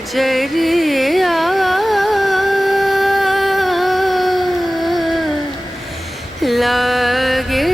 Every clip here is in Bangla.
नज़रिया लागे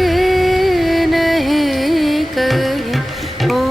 नहीं कहीं ओ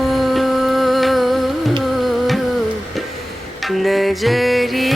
नज़रिया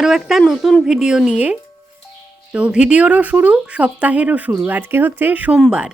আরও একটা নতুন ভিডিও নিয়ে। তো ভিডিওরও শুরু, সপ্তাহেরও শুরু। আজকে হচ্ছে সোমবার।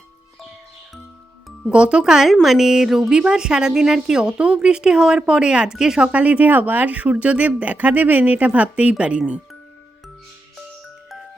গতকাল মানে রবিবার সারাদিন আর কি অত বৃষ্টি হওয়ার পরে আজকে সকালে যে আবার সূর্যদেব দেখা দেবেন, এটা ভাবতেই পারিনি।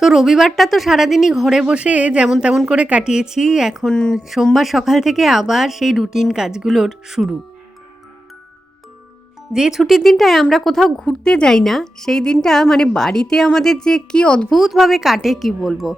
তো রবিবারটা তো সারাদিনই ঘরে বসে যেমন তেমন করে কাটিয়েছি। এখন সোমবার সকাল থেকে আবার সেই রুটিন কাজগুলোর শুরু। যে ছুটির দিনটায় আমরা কোথাও ঘুরতে যাই না, সেই দিনটা মানে বাড়িতে আমাদের যে কি অদ্ভুতভাবে কাটে, কি বলব?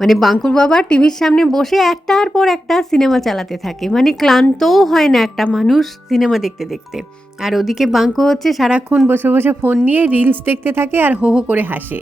মানে বাঙ্কুর বাবা টিভির সামনে বসে একটার পর একটা সিনেমা চালাতে থাকে। মানে ক্লান্তও হয় না একটা মানুষ সিনেমা দেখতে দেখতে। আর ওদিকে বাঙ্কু হচ্ছে সারাক্ষণ বসে বসে ফোন নিয়ে রিলস দেখতে থাকে আর হো হো করে হাসে।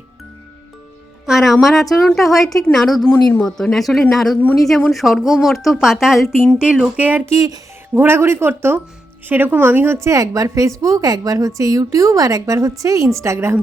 আর আমার আচরণটা হয় ঠিক নারদমুনির মতন। আসলে নারদমুনি যেমন স্বর্গমর্ত পাতাল, তিনটে লোকে আর কি ঘোরাঘুরি করতো সেরকম আমি হচ্ছে একবার ফেসবুক একবার হচ্ছে ইউটিউব আর একবার হচ্ছে ইনস্টাগ্রাম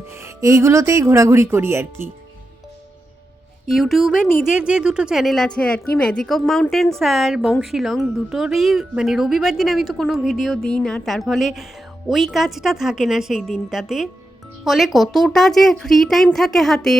এইগুলোতেই ঘোরাঘুরি করি আর কি। ইউটিউবে নিজের যে দুটো চ্যানেল আছে আর কি ম্যাজিক অফ মাউন্টেন্স আর বংশীলং দুটোরই মানে রবিবার দিন আমি তো কোনো ভিডিও দিই না, তার ফলে ওই কাজটা থাকে না সেই দিনটাতে। ফলে কতটা যে ফ্রি টাইম থাকে হাতে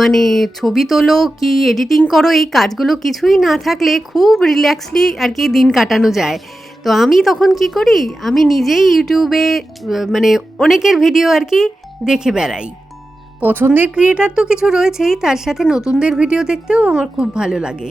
মানে ছবি তোলো কি এডিটিং করো, এই কাজগুলো কিছুই না থাকলে খুব রিল্যাক্সলি আর কি দিন কাটানো যায়। তো আমি তখন কি করি? আমি নিজেই ইউটিউবে মানে অনেকের ভিডিও আর কি দেখে বেড়াই। পছন্দের ক্রিয়েটার তো কিছু রয়েছেই, তার সাথে নতুনদের ভিডিও দেখতেও আমার খুব ভালো লাগে।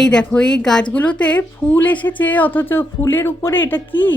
এই দেখো, এই গাছগুলোতে ফুল এসেছে, অথচ ফুলের উপরে এটা কি?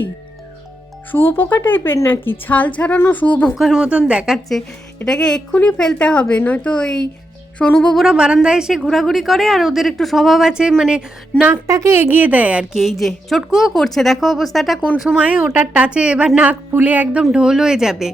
শুয়োপোকা টাইপের নাকি? ছাল ছাড়ানো শুয়োপোকার মতন দেখাচ্ছে। এটাকে এক্ষুনি ফেলতে হবে, নয়তো এই সোনুবাবুরা বারান্দায় এসে ঘোরাঘুরি করে আর ওদের একটু স্বভাব আছে মানে নাকটাকে এগিয়ে দেয় আর কি, এই যে চটকুও করছে। দেখো অবস্থাটা কোন সময়ে ওটার টাচে এবার নাক ফুলে একদম ঢোল হয়ে যাবে।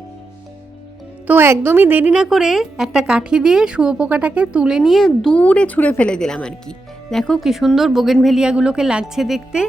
তো একদমই দেরি না করে একটা কাঠি দিয়ে শুয়োপোকাটাকে তুলে নিয়ে দূরে ছুঁড়ে ফেলে দিলাম আর কি। দেখো কি সুন্দর বোগেনভেলিয়াগুলোকে লাগছে দেখতে।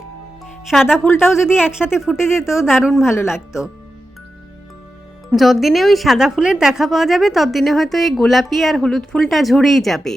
সাদা ফুলটাও যদি একসাথে ফুটে যেত, দারুণ ভালো লাগতো। যতদিনে ওই সাদা ফুলের দেখা পাওয়া যাবে, ততদিনে হয়তো এই গোলাপি আর হলুদ ফুলটা ঝরেই যাবে।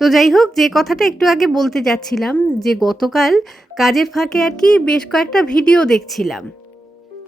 তো যাই হোক, যে কথাটা একটু আগে বলতে যাচ্ছিলাম, যে গতকাল কাজের ফাঁকে আর কি বেশ কয়েকটা ভিডিও দেখছিলাম।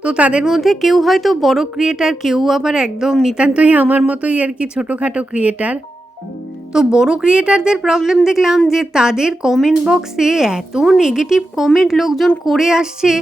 তো তাদের মধ্যে কেউ হয়তো বড় ক্রিয়েটার কেউ আবার একদম নিতান্তই আমার মতোই আর কি ছোটোখাটো ক্রিয়েটার তো বড় ক্রিয়েটারদের প্রবলেম দেখলাম যে তাদের কমেন্ট বক্সে এত নেগেটিভ কমেন্ট লোকজন করে আসছে,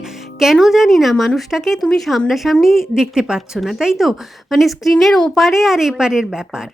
কেন জানি না? মানুষটাকে তুমি সামনাসামনি দেখতে পাচ্ছ না, তাই তো? মানে স্ক্রিনের ওপারে আর এপারের ব্যাপার।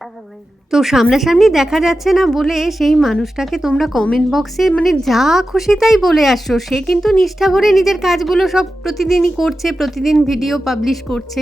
তো সামনাসামনি দেখা যাচ্ছে না বলে সেই মানুষটাকে তোমরা কমেন্ট বক্সে মানে যা খুশি তাই বলে আসছো। সে কিন্তু নিষ্ঠা ভরে নিজের কাজগুলো সব প্রতিদিনই করছে, প্রতিদিন ভিডিও পাবলিশ করছে।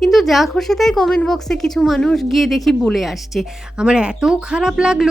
কিন্তু যা খুশি তাই কমেন্ট বক্সে কিছু মানুষ গিয়ে দেখি বলে আসছে। আমার এত খারাপ লাগল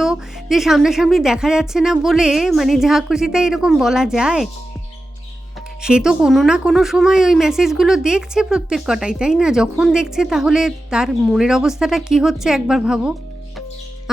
যে সামনাসামনি দেখা যাচ্ছে না বলে মানে যা খুশি তাই এরকম বলা যায়। সে তো কোনো না কোনো সময় ওই মেসেজগুলো দেখছে প্রত্যেক কটাই, তাই না? যখন দেখছে তাহলে তার মনের অবস্থাটা কি হচ্ছে একবার ভাবো।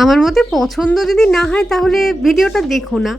আমার মতে পছন্দ যদি না হয় তাহলে ভিডিওটা দেখো না।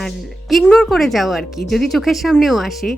আর ইগনোর করে যাও আর কি, যদি চোখের সামনেও আসে।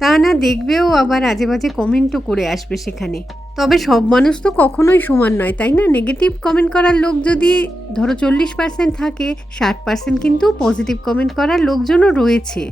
তা না দেখবেও আবার আজে বাজে কমেন্টও করে আসবে সেখানে। তবে সব মানুষ তো কখনোই সমান নয়, তাই না? নেগেটিভ কমেন্ট করার লোক যদি ধরো চল্লিশ পার্সেন্ট থাকে, ষাট পার্সেন্ট কিন্তু পজিটিভ কমেন্ট করার লোকজনও রয়েছে।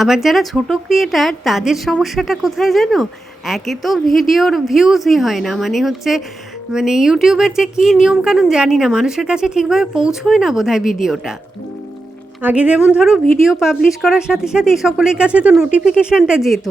আবার যারা ছোট ক্রিয়েটার তাদের সমস্যাটা কোথায় জানো? একে তো ভিডিওর ভিউজই হয় না। মানে হচ্ছে মানে ইউটিউবের যে কী নিয়মকানুন জানি না, মানুষের কাছে ঠিকভাবে পৌঁছোয় না বোধহয় ভিডিওটা। আগে যেমন ধরো ভিডিও পাবলিশ করার সাথে সাথে সকলের কাছে তো নোটিফিকেশানটা যেত।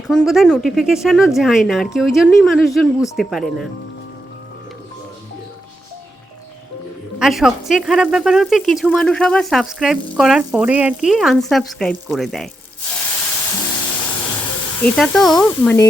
এখন বোধহয় নোটিফিকেশানও যায় না, আর কি ওই জন্যই মানুষজন বুঝতে পারে না। আর সবচেয়ে খারাপ ব্যাপার হচ্ছে কিছু মানুষ আবার সাবস্ক্রাইব করার পরে আর কি আনসাবস্ক্রাইব করে দেয়। এটা তো মানে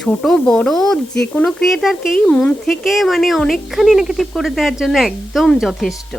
ছোট, বড় যে কোনো ক্রিয়েটারকেই মন থেকে মানে অনেকখানি নেগেটিভ করে দেওয়ার জন্য একদম যথেষ্ট।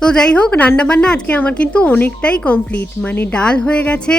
তো যাই হোক, রান্নাবান্না আজকে আমার কিন্তু অনেকটাই কমপ্লিট মানে ডাল হয়ে গেছে,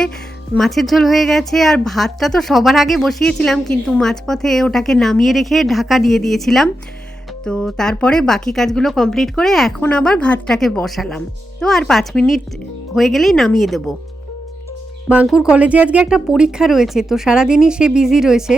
মাছের ঝোল হয়ে গেছে, আর ভাতটা তো সবার আগে বসিয়েছিলাম, কিন্তু মাঝপথে ওটাকে নামিয়ে রেখে ঢাকা দিয়ে দিয়েছিলাম। তো তারপরে বাকি কাজগুলো কমপ্লিট করে এখন আবার ভাতটাকে বসালাম। তো আর পাঁচ মিনিট হয়ে গেলেই নামিয়ে দেবো। বাঙ্কুর কলেজে আজকে একটা পরীক্ষা রয়েছে, তো সারাদিনই সে বিজি রয়েছে।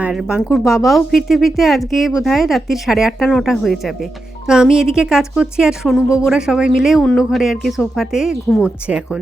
আর বাঙ্কুর বাবাও ফিরতে ফিরতে আজকে বোধহয় রাত্রির সাড়ে আটটা, নটা হয়ে যাবে। তো আমি এদিকে কাজ করছি আর সোনু বাবুরা সবাই মিলে অন্য ঘরে আর কি সোফাতে ঘুমোচ্ছে এখন।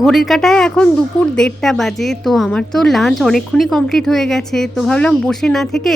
ঘড়ির কাটায় এখন দুপুর দেড়টা বাজে, তো আমার তো লাঞ্চ অনেকক্ষণই কমপ্লিট হয়ে গেছে। তো ভাবলাম বসে না থেকে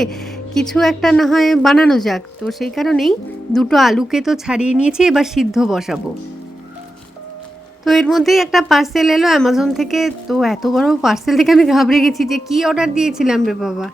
কিছু একটা না হয় বানানো যাক। তো সেই কারণেই দুটো আলুকে তো ছাড়িয়ে নিয়েছি, এবার সিদ্ধ বসাবো। তো এর মধ্যেই একটা পার্সেল এলো অ্যামাজন থেকে। তো এত বড় পার্সেল থেকে আমি ঘাবড়ে গেছি যে, কি অর্ডার দিয়েছিলাম রে বাবা?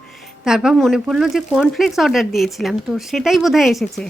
তারপর মনে পড়ল যে কর্নফ্লেক্স অর্ডার দিয়েছিলাম। তো সেটাই বোধহয় এসেছে.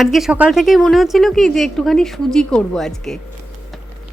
আজকে সকাল থেকেই মনে হচ্ছিল কি যে, একটুখানি সুজি করব আজকে।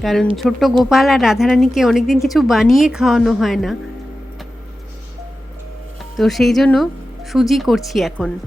কারণ ছোট্ট গোপাল আর রাধারানীকে অনেকদিন কিছু বানিয়ে খাওয়ানো হয় না। তো সেই জন্য সুজি করছি এখন।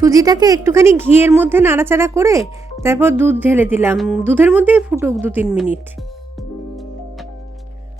সুজিটাকে একটুখানি ঘিয়ের মধ্যে নাড়াচাড়া করে তারপর দুধ ঢেলে দিলাম। দুধের মধ্যেই ফুটুক দু তিন মিনিট।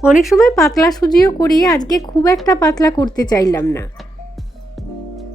অনেক সময় পাতলা সুজিও করি, আজকে খুব একটা পাতলা করতে চাইলাম না।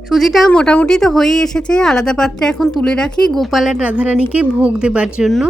সুজিটা মোটামুটি তো হয়েই এসেছে, আলাদা পাত্রে এখন তুলে রাখি গোপাল আর রাধারানীকে ভোগ দেবার জন্য।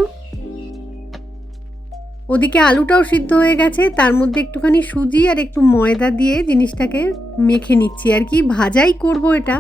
ওদিকে আলুটাও সিদ্ধ হয়ে গেছে, তার মধ্যে একটুখানি সুজি আর একটু ময়দা দিয়ে জিনিসটাকে মেখে নিচ্ছি আর কি। ভাজাই করব এটা।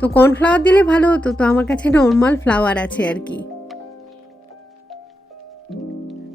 তো কর্নফ্লাওয়ার দিলে ভালো হতো, তো আমার কাছে নর্মাল ফ্লাওয়ার আছে আর কি।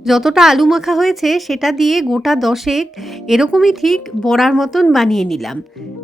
যতটা আলু মাখা হয়েছে, সেটা দিয়ে গোটা দশেক এরকমই ঠিক বড়ার মতন বানিয়ে নিলাম।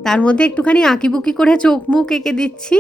তার মধ্যে একটুখানি আঁকিবুকি করে চোখ মুখ এঁকে দিচ্ছি।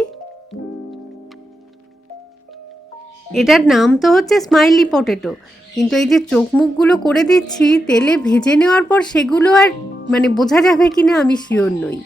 এটার নাম তো হচ্ছে স্মাইলি পটেটো কিন্তু এই যে চোখ মুখগুলো করে দিচ্ছি, তেলে ভেজে নেওয়ার পর সেগুলো আর মানে বোঝা যাবে কি না আমি শিওর নই।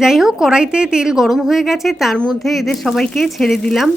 যাই হোক, কড়াইতে তেল গরম হয়ে গেছে, তার মধ্যে এদের সবাইকে ছেড়ে দিলাম।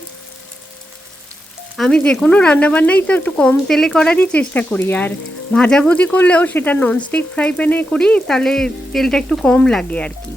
আমি যে কোনো রান্নাবান্নাই তো একটু কম তেলে করারই চেষ্টা করি, আর ভাজাভুজি করলেও সেটা ননস্টিক ফ্রাই প্যানে করি, তাহলে তেলটা একটু কম লাগে আর কি।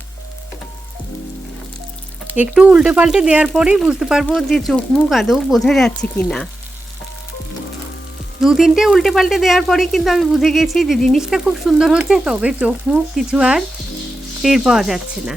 একটু উল্টে পাল্টে দেওয়ার পরেই বুঝতে পারব যে চোখ মুখ আদৌ বোঝা যাচ্ছে কি না। দু তিনটে উল্টে পাল্টে দেওয়ার পরে কিন্তু আমি বুঝে গেছি যে জিনিসটা খুব সুন্দর হচ্ছে, তবে চোখ মুখ কিছু আর টের পাওয়া যাচ্ছে না।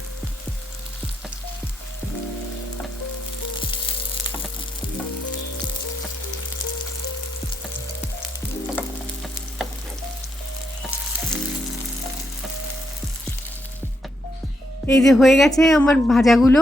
এই যে হয়ে গেছে আমার ভাজাগুলো।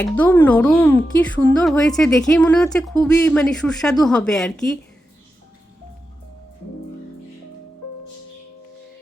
একদম নরম, কি সুন্দর হয়েছে দেখেই মনে হচ্ছে খুবই মানে সুস্বাদু হবে আর কি।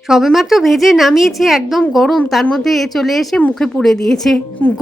সবেমাত্র ভেজে নামিয়েছি, একদম গরম, তার মধ্যে এ চলে এসে মুখে পুড়ে দিয়েছে।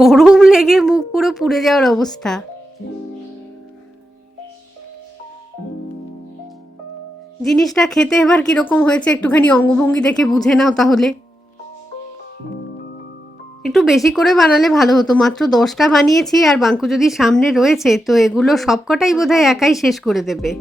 গরম লেগে মুখ পুরো পুড়ে যাওয়ার অবস্থা। জিনিসটা খেতে এবার কীরকম হয়েছে একটুখানি অঙ্গভঙ্গি দেখে বুঝে নাও তাহলে। একটু বেশি করে বানালে ভালো হতো। মাত্র দশটা বানিয়েছি আর বাঙ্কু যদি সামনে রয়েছে, তো এগুলো সবকটাই বোধহয় একাই শেষ করে দেবে।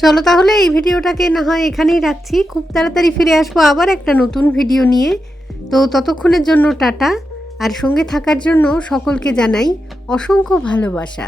চলো তাহলে এই ভিডিওটাকে না হয় এখানেই রাখছি। খুব তাড়াতাড়ি ফিরে আসব আবার একটা নতুন ভিডিও নিয়ে। তো ততক্ষণের জন্য টাটা। আর সঙ্গে থাকার জন্য সকলকে জানাই অসংখ্য ভালোবাসা।